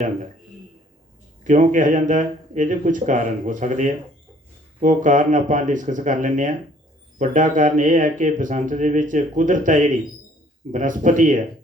ਜਾਂਦਾ ਕਿਉਂ ਕਿਹਾ ਜਾਂਦਾ ਇਹਦੇ ਕੁਝ ਕਾਰਨ ਹੋ ਸਕਦੇ ਆ। ਉਹ ਕਾਰਨ ਆਪਾਂ ਡਿਸਕਸ ਕਰ ਲੈਂਦੇ ਆ ਵੱਡਾ ਕਾਰਨ ਇਹ ਹੈ ਕਿ ਬਸੰਤ ਦੇ ਵਿੱਚ ਕੁਦਰਤ ਹੈ ਜਿਹੜੀ, ਬਨਸਪਤੀ ਹੈ।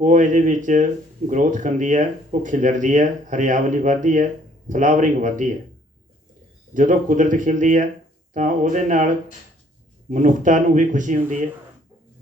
ਉਹ ਇਹਦੇ ਵਿੱਚ ਗਰੋਥ ਕਰਦੀ ਹੈ, ਉਹ ਖਿਲਰਦੀ ਹੈ, ਹਰਿਆਵਲੀ ਵੱਧਦੀ ਹੈ ਫਲਾਵਰਿੰਗ ਵੱਧਦੀ ਹੈ। ਜਦੋਂ ਕੁਦਰਤ ਖਿਲਦੀ ਹੈ, ਤਾਂ ਉਹਦੇ ਨਾਲ ਮਨੁੱਖਤਾ ਨੂੰ ਵੀ ਖੁਸ਼ੀ ਹੁੰਦੀ ਹੈ।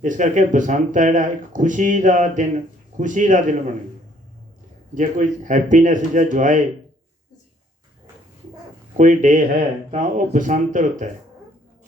ਇਸ ਕਰਕੇ ਬਸੰਤ ਹੈ ਜਿਹੜਾ, ਇੱਕ ਖੁਸ਼ੀ ਦਾ ਦਿਨ, ਖੁਸ਼ੀ ਦਾ ਦਿਨ ਬਣ। ਜੇ ਕੋਈ ਹੈਪੀਨੈਸ ਜਾਂ ਜੁਆਏ ਕੋਈ ਡੇ ਹੈ, ਤਾਂ ਉਹ ਬਸੰਤ ਰੁੱਤ ਹੈ।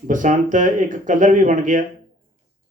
ਬਸੰਤ ਇੱਕ ਕਲਰ ਵੀ ਬਣ ਗਿਆ।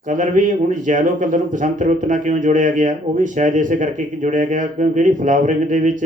ਕਲਰ ਵੀ ਹੁਣ ਯੈਲੋ ਕਲਰ ਨੂੰ ਬਸੰਤ ਰੁੱਤ ਨਾਲ ਕਿਉਂ ਜੋੜਿਆ ਗਿਆ? ਉਹ ਵੀ ਸ਼ਾਇਦ ਇਸੇ ਕਰਕੇ ਜੋੜਿਆ ਗਿਆ, ਕਿਉਂਕਿ ਜਿਹੜੀ ਫਲਾਵਰਿੰਗ ਦੇ ਵਿੱਚ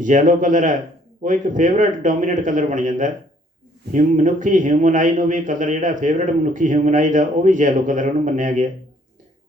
ਯੈਲੋ ਕਲਰ ਹੈ, ਉਹ ਇੱਕ ਫੇਵਰਟ ਡੋਮੀਨੇਟ ਕਲਰ ਬਣ ਜਾਂਦਾ ਹੈ। ਹਿਊਮ ਮਨੁੱਖੀ ਹਿਊਮਨ ਆਈ ਨੂੰ ਵੀ ਕਲਰ ਜਿਹੜਾ ਫੇਵਰਟ ਮਨੁੱਖੀ ਹਿਊਮਨ ਆਈ ਦਾ, ਉਹ ਵੀ ਯੈਲੋ ਕਲਰ ਉਹਨੂੰ ਮੰਨਿਆ ਗਿਆ।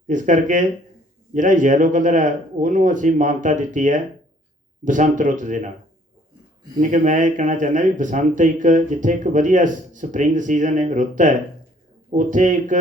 ਇਸ ਕਰਕੇ ਜਿਹੜਾ ਯੈਲੋ ਕਲਰ ਹੈ, ਉਹਨੂੰ ਅਸੀਂ ਮਾਨਤਾ ਦਿੱਤੀ ਹੈ ਬਸੰਤ ਰੁੱਤ ਦੇ ਨਾਲ। ਯਾਨੀ ਕਿ ਮੈਂ ਇਹ ਕਹਿਣਾ ਚਾਹੁੰਦਾ ਵੀ ਬਸੰਤ ਇੱਕ, ਜਿੱਥੇ ਇੱਕ ਵਧੀਆ ਸਪਰਿੰਗ ਸੀਜ਼ਨ ਹੈ, ਰੁੱਤ ਹੈ, ਉੱਥੇ ਇੱਕ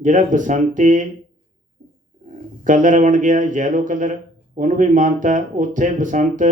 ਜਿਹੜਾ ਬਸੰਤੀ ਕਲਰ ਬਣ ਗਿਆ ਯੈਲੋ ਕਲਰ ਉਹਨੂੰ ਵੀ ਮਾਨਤਾ, ਉੱਥੇ ਬਸੰਤ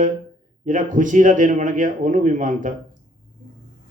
ਜਿਹੜਾ ਖੁਸ਼ੀ ਦਾ ਦਿਨ ਬਣ ਗਿਆ, ਉਹਨੂੰ ਵੀ ਮਾਨਤਾ।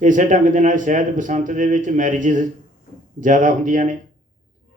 ਇਸੇ ਢੰਗ ਦੇ ਨਾਲ ਸ਼ਾਇਦ ਬਸੰਤ ਦੇ ਵਿੱਚ ਮੈਰਿਜਸ ਜ਼ਿਆਦਾ ਹੁੰਦੀਆਂ ਨੇ,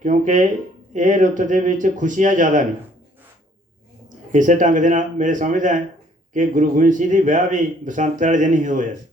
ਕਿਉਂਕਿ ਇਹ ਰੁੱਤ ਦੇ ਵਿੱਚ ਖੁਸ਼ੀਆਂ ਜ਼ਿਆਦਾ ਨੇ। ਇਸੇ ਢੰਗ ਦੇ ਨਾਲ ਮੇਰੇ ਸਮਝਦਾ ਹੈ ਕਿ ਗੁਰੂ ਗੋਬਿੰਦ ਸਿੰਘ ਦੀ ਵਿਆਹ ਵੀ ਬਸੰਤ ਵਾਲੇ ਦਿਨ ਹੀ ਹੋਇਆ ਸੀ।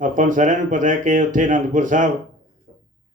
ਆਪਾਂ ਨੂੰ ਸਾਰਿਆਂ ਨੂੰ ਪਤਾ ਹੈ ਕਿ ਉੱਥੇ ਅਨੰਦਪੁਰ ਸਾਹਿਬ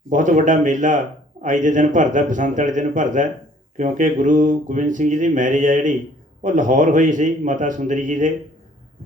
ਬਹੁਤ ਵੱਡਾ ਮੇਲਾ ਅੱਜ ਦੇ ਦਿਨ ਭਰਦਾ, ਬਸੰਤ ਵਾਲੇ ਦਿਨ ਭਰਦਾ ਕਿਉਂਕਿ ਗੁਰੂ ਗੋਬਿੰਦ ਸਿੰਘ ਜੀ ਦੀ ਮੈਰਿਜ ਹੈ ਜਿਹੜੀ, ਉਹ ਲਾਹੌਰ ਹੋਈ ਸੀ, ਮਾਤਾ ਸੁੰਦਰੀ ਜੀ ਦੇ।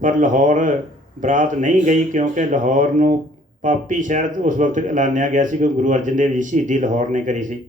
ਪਰ ਲਾਹੌਰ ਬਰਾਤ ਨਹੀਂ ਗਈ ਕਿਉਂਕਿ ਲਾਹੌਰ ਨੂੰ ਪਾਪੀ ਸ਼ਹਿਰ ਉਸ ਵਕਤ ਐਲਾਨਿਆ ਗਿਆ ਸੀ ਕਿ ਗੁਰੂ ਅਰਜਨ ਦੇਵ ਜੀ ਸ਼ਹੀਦੀ ਲਾਹੌਰ ਨੇ ਕਰੀ ਸੀ।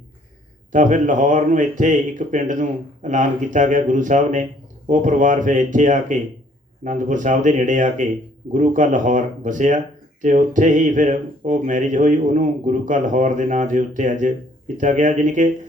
ਤਾਂ ਫਿਰ ਲਾਹੌਰ ਨੂੰ ਇੱਥੇ ਇੱਕ ਪਿੰਡ ਨੂੰ ਐਲਾਨ ਕੀਤਾ ਗਿਆ। ਗੁਰੂ ਸਾਹਿਬ ਨੇ ਉਹ ਪਰਿਵਾਰ ਫਿਰ ਇੱਥੇ ਆ ਕੇ ਆਨੰਦਪੁਰ ਸਾਹਿਬ ਦੇ ਨੇੜੇ ਆ ਕੇ ਗੁਰੂ ਕਾ ਲਾਹੌਰ ਵਸਿਆ ਤੇ ਉੱਥੇ ਹੀ ਫਿਰ ਉਹ ਮੈਰਿਜ ਹੋਈ। ਉਹਨੂੰ ਗੁਰੂ ਕਾ ਲਾਹੌਰ ਦੇ ਨਾਂ ਦੇ ਉੱਤੇ ਅੱਜ ਕੀਤਾ ਗਿਆ। ਜਾਣੀ ਕਿ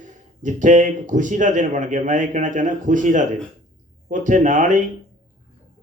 ਜਿੱਥੇ ਇੱਕ ਖੁਸ਼ੀ ਦਾ ਦਿਨ ਬਣ ਗਿਆ। ਮੈਂ ਇਹ ਕਹਿਣਾ ਚਾਹੁੰਦਾ, ਖੁਸ਼ੀ ਦਾ ਦਿਨ। ਉੱਥੇ ਨਾਲ ਹੀ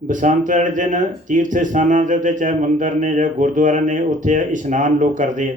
ਬਸੰਤ ਵਾਲੇ ਦਿਨ ਤੀਰਥ ਸਥਾਨਾਂ ਦੇ ਉੱਤੇ, ਚਾਹੇ ਮੰਦਰ ਨੇ ਜਾਂ ਗੁਰਦੁਆਰਾ ਨੇ, ਉੱਥੇ ਇਸ਼ਨਾਨ ਲੋਕ ਕਰਦੇ ਆ।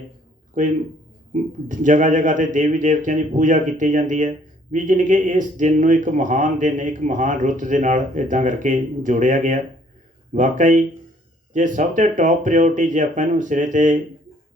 ਕੋਈ ਜਗ੍ਹਾ ਜਗ੍ਹਾ ਤੇ ਦੇਵੀ ਦੇਵਤਿਆਂ ਦੀ ਪੂਜਾ ਕੀਤੀ ਜਾਂਦੀ ਹੈ। ਵੀ ਜਾਣੀ ਕਿ ਇਸ ਦਿਨ ਨੂੰ ਇੱਕ ਮਹਾਨ ਦਿਨ ਇੱਕ ਮਹਾਨ ਰੁੱਤ ਦੇ ਨਾਲ ਇਦਾਂ ਕਰਕੇ ਜੋੜਿਆ ਗਿਆ। ਵਾਕਈ ਜੇ ਸਭ ਤੋਂ ਟੌਪ ਪ੍ਰਾਇੋਰਟੀ ਜੇ ਆਪਾਂ ਇਹਨੂੰ ਸਿਰੇ ਤੇ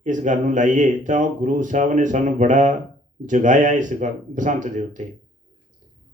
ਇਸ ਗੱਲ ਨੂੰ ਲਾਈਏ, ਤਾਂ ਉਹ ਗੁਰੂ ਸਾਹਿਬ ਨੇ ਸਾਨੂੰ ਬੜਾ ਜਗਾਇਆ ਇਸ ਗੱਲ ਬਸੰਤ ਦੇ ਉੱਤੇ।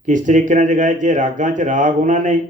ਕਿਸ ਤਰੀਕੇ ਨਾਲ ਜਗਾਇਆ? ਜੇ ਰਾਗਾਂ 'ਚ ਰਾਗ ਉਹਨਾਂ ਨੇ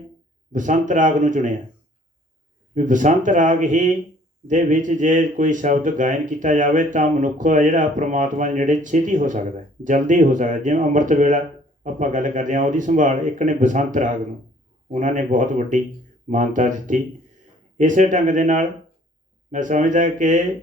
ਬਸੰਤ ਰਾਗ ਨੂੰ ਚੁਣਿਆ। ਵੀ ਬਸੰਤ ਰਾਗ ਹੀ ਦੇ ਵਿੱਚ ਜੇ ਕੋਈ ਸ਼ਬਦ ਗਾਇਨ ਕੀਤਾ ਜਾਵੇ ਤਾਂ ਮਨੁੱਖ ਜਿਹੜਾ ਪ੍ਰਮਾਤਮਾ ਦੇ ਨੇੜੇ ਛੇਤੀ ਹੋ ਸਕਦਾ ਜਲਦੀ ਹੋ ਸਕਦਾ ਜਿਵੇਂ ਅੰਮ੍ਰਿਤ ਵੇਲਾ ਆਪਾਂ ਗੱਲ ਕਰਦੇ ਹਾਂ, ਉਹਦੀ ਸੰਭਾਲ ਇੱਕ ਨੇ ਬਸੰਤ ਰਾਗ ਨੂੰ, ਉਹਨਾਂ ਨੇ ਬਹੁਤ ਵੱਡੀ ਮਾਨਤਾ ਦਿੱਤੀ। ਇਸੇ ਢੰਗ ਦੇ ਨਾਲ ਮੈਂ ਸਮਝਦਾ ਕਿ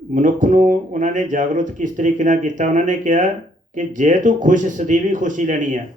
ਮਨੁੱਖ ਨੂੰ ਉਹਨਾਂ ਨੇ ਜਾਗਰੂਕ ਕਿਸ ਤਰੀਕੇ ਨਾਲ ਕੀਤਾ, ਉਹਨਾਂ ਨੇ ਕਿਹਾ ਕਿ ਜੇ ਤੂੰ ਖੁਸ਼ ਸਦੀਵੀ ਖੁਸ਼ੀ ਲੈਣੀ ਹੈ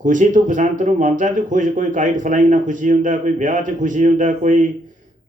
ਖੁਸ਼ੀ ਤੂੰ ਬਸੰਤ ਨੂੰ ਮੰਨਦਾ, ਤੂੰ ਖੁਸ਼, ਕੋਈ ਕਾਈਟ ਫਲਾਈਂਗ ਨਾਲ ਖੁਸ਼ੀ ਹੁੰਦਾ, ਕੋਈ ਵਿਆਹ 'ਚ ਖੁਸ਼ੀ ਹੁੰਦਾ, ਕੋਈ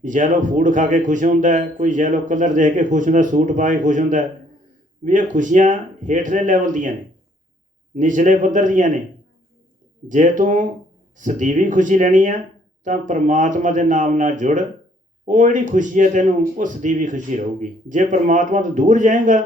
ਯੈਲੋ ਫੂਡ ਖਾ ਕੇ ਖੁਸ਼ ਹੁੰਦਾ ਹੈ, ਕੋਈ ਯੈਲੋ ਕਲਰ ਦੇਖ ਕੇ ਖੁਸ਼ ਹੁੰਦਾ ਸੂਟ ਪਾ ਕੇ ਖੁਸ਼ ਹੁੰਦਾ ਵੀ ਇਹ ਖੁਸ਼ੀਆਂ ਹੇਠਲੇ ਲੈਵਲ ਦੀਆਂ ਨੇ ਨਿਚਲੇ ਪੱਧਰ ਦੀਆਂ ਨੇ। ਜੇ ਤੂੰ ਸਦੀਵੀ ਖੁਸ਼ੀ ਲੈਣੀ ਆ ਤਾਂ ਪਰਮਾਤਮਾ ਦੇ ਨਾਮ ਨਾਲ ਜੁੜ। ਉਹ ਜਿਹੜੀ ਖੁਸ਼ੀ ਹੈ ਤੈਨੂੰ ਉਹ ਸਦੀਵੀ ਖੁਸ਼ੀ ਰਹੂਗੀ। ਜੇ ਪਰਮਾਤਮਾ ਤੋਂ ਦੂਰ ਜਾਏਗਾ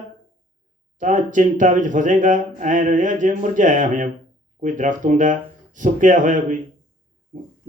ਤਾਂ ਚਿੰਤਾ ਵਿੱਚ ਫਸੇਗਾ। ਐ ਰਹੇਗਾ ਜੇ ਮੁਰਝਾਇਆ ਹੋਇਆ ਕੋਈ ਦਰਖਤ ਹੁੰਦਾ ਸੁੱਕਿਆ ਹੋਇਆ ਕੋਈ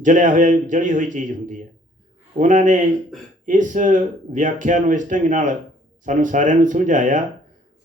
ਜਲਿਆ ਹੋਇਆ ਜਲੀ ਹੋਈ ਚੀਜ਼ ਹੁੰਦੀ ਹੈ। ਉਹਨਾਂ ਨੇ ਇਸ ਵਿਆਖਿਆ ਨੂੰ ਇਸ ਢੰਗ ਨਾਲ ਸਾਨੂੰ ਸਾਰਿਆਂ ਨੂੰ ਸਮਝਾਇਆ।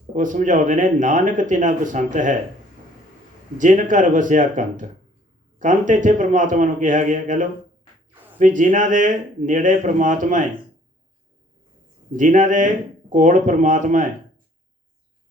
ਉਹ ਸਮਝਾਉਂਦੇ ਨੇ, ਨਾਨਕ ਤਿਨਾ ਬਸੰਤ ਹੈ, ਜਿਨ ਘਰ ਵਸਿਆ ਕੰਤ। ਕੰਤ ਇੱਥੇ ਪ੍ਰਮਾਤਮਾ ਨੂੰ ਕਿਹਾ ਗਿਆ, ਕਹ ਲਓ ਵੀ ਜਿਨ੍ਹਾਂ ਦੇ ਨੇੜੇ ਪ੍ਰਮਾਤਮਾ ਹੈ, ਜਿਨ੍ਹਾਂ ਦੇ ਕੋਲ ਪ੍ਰਮਾਤਮਾ ਹੈ,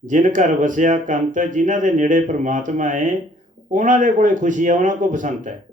ਜਿਨ ਘਰ ਵਸਿਆ ਕੰਤ, ਜਿਨ੍ਹਾਂ ਦੇ ਨੇੜੇ ਪ੍ਰਮਾਤਮਾ ਹੈ, ਉਹਨਾਂ ਦੇ ਕੋਲੇ ਖੁਸ਼ੀ ਹੈ ਉਹਨਾਂ ਕੋਲ ਬਸੰਤ ਹੈ।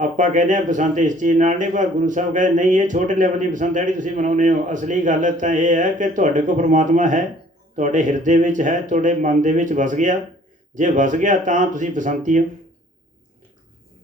ਆਪਾਂ ਕਹਿੰਦੇ ਆ ਬਸੰਤ ਇਸ ਚੀਜ਼ ਨਾਲ ਨਹੀਂ, ਪਰ ਗੁਰੂ ਸਾਹਿਬ ਕਹਿੰਦੇ, ਨਹੀਂ, ਇਹ ਛੋਟੇ ਲੈਵਲ ਦੀ ਬਸੰਤ ਹੈ ਜਿਹੜੀ ਤੁਸੀਂ ਮਨਾਉਂਦੇ ਹੋ, ਅਸਲੀ ਗੱਲ ਤਾਂ ਇਹ ਹੈ ਕਿ ਤੁਹਾਡੇ ਕੋਲ ਪ੍ਰਮਾਤਮਾ ਹੈ, ਤੁਹਾਡੇ ਹਿਰਦੇ ਵਿੱਚ ਹੈ, ਤੁਹਾਡੇ ਮਨ ਦੇ ਵਿੱਚ ਵਸ ਗਿਆ। ਜੇ ਵਸ ਗਿਆ ਤਾਂ ਤੁਸੀਂ ਬਸੰਤੀ ਹੋ।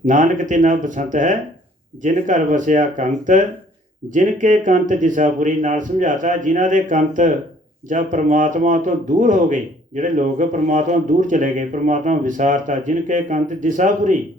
ਨਾਨਕ ਤੇ ਨਾ ਬਸੰਤ ਹੈ, ਜਿਨ ਘਰ ਵਸਿਆ ਕੰਤ, ਜਿਨ ਕੇ ਕੰਤ ਦਿਸਾਪੁਰੀ ਨਾਲ ਸਮਝਾਤਾ, ਜਿਨ੍ਹਾਂ ਦੇ ਕੰਤ ਜਾਂ ਪ੍ਰਮਾਤਮਾ ਤੋਂ ਦੂਰ ਹੋ ਗਏ, ਜਿਹੜੇ ਲੋਕ ਪ੍ਰਮਾਤਮਾ ਦੂਰ ਚਲੇ ਗਏ, ਪ੍ਰਮਾਤਮਾ ਵਿਸਾਰਤਾ, ਜਿਨ ਕੇ ਕੰਤ ਦਿਸਾਪੁਰੀ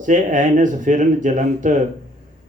ਸੇ ਐਨਸ ਫਿਰਨ ਜਲੰਤ।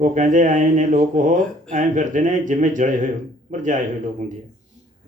ਉਹ ਕਹਿੰਦੇ, ਐ ਨੇ ਲੋਕ ਉਹ, ਐਂ ਫਿਰਦੇ ਨੇ ਜਿਵੇਂ ਜਲੇ ਹੋਏ, ਮਰਜਾਏ ਹੋਏ ਲੋਕ ਹੁੰਦੇ ਆ।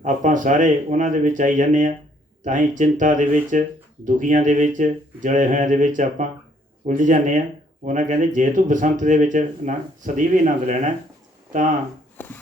ਆਪਾਂ ਸਾਰੇ ਉਹਨਾਂ ਦੇ ਵਿੱਚ ਆਈ ਜਾਂਦੇ ਆ। ਤਾਂ ਹੀ ਚਿੰਤਾ ਦੇ ਵਿੱਚ, ਦੁਖੀਆਂ ਦੇ ਵਿੱਚ, ਜਲੇ ਹੋਇਆਂ ਦੇ ਵਿੱਚ ਆਪਾਂ ਉਲਝ ਜਾਂਦੇ ਆ। ਉਹਨਾਂ ਕਹਿੰਦੇ, ਜੇ ਤੂੰ ਬਸੰਤ ਦੇ ਵਿੱਚ ਨਾ, ਸਦੀਵੀ ਆਨੰਦ ਲੈਣਾ, ਤਾਂ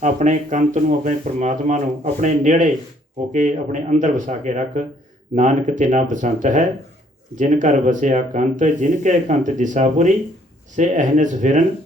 ਆਪਣੇ ਕੰਤ ਨੂੰ, ਆਪਣੇ ਪ੍ਰਮਾਤਮਾ ਨੂੰ, ਆਪਣੇ ਨੇੜੇ ਹੋ ਕੇ ਆਪਣੇ ਅੰਦਰ ਵਸਾ ਕੇ ਰੱਖ। ਨਾਨਕ ਤੇ ਨਾ ਬਸੰਤ ਹੈ ਜਿਨ ਘਰ ਵਸਿਆ ਕੰਤ ਜਿਨ ਕੇ ਕੰਤ ਦਿਸਾਪੁਰੀ ਸੇ ਅਹਨਸ ਫਿਰਨ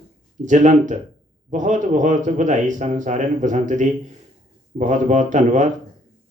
ਜਲੰਤ। ਬਹੁਤ ਬਹੁਤ ਵਧਾਈ ਸਾਨੂੰ ਸਾਰਿਆਂ ਨੂੰ ਬਸੰਤ ਦੀ। ਬਹੁਤ ਬਹੁਤ ਧੰਨਵਾਦ।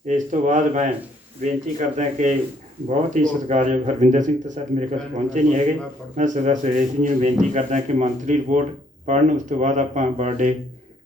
ਇਸ ਤੋਂ ਬਾਅਦ ਮੈਂ ਬੇਨਤੀ ਕਰਦਾ ਕਿ ਬਹੁਤ ਹੀ ਸਤਿਕਾਰਯੋਗ ਹਰਵਿੰਦਰ ਸਿੰਘ ਤਾਂ ਸਰ ਮੇਰੇ ਕੋਲ ਪਹੁੰਚੇ ਨਹੀਂ ਹੈਗੇ। ਮੈਂ ਸਰਦਾਰ ਸੁਰੇਸ਼ ਜੀ ਨੂੰ ਬੇਨਤੀ ਕਰਦਾ ਕਿ ਮੰਥਲੀ ਰਿਪੋਰਟ ਪੜ੍ਹਨ ਉਸ ਤੋਂ ਬਾਅਦ ਆਪਾਂ ਬਰਥਡੇ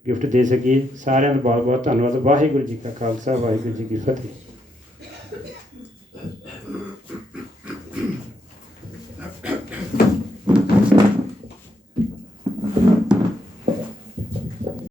ਗਿਫਟ ਦੇ ਸਕੀਏ। ਸਾਰਿਆਂ ਦਾ ਬਹੁਤ ਬਹੁਤ ਧੰਨਵਾਦ। ਵਾਹਿਗੁਰੂ ਜੀ ਕਾ ਖਾਲਸਾ ਵਾਹਿਗੁਰੂ ਜੀ ਕੀ ਫਤਿਹ।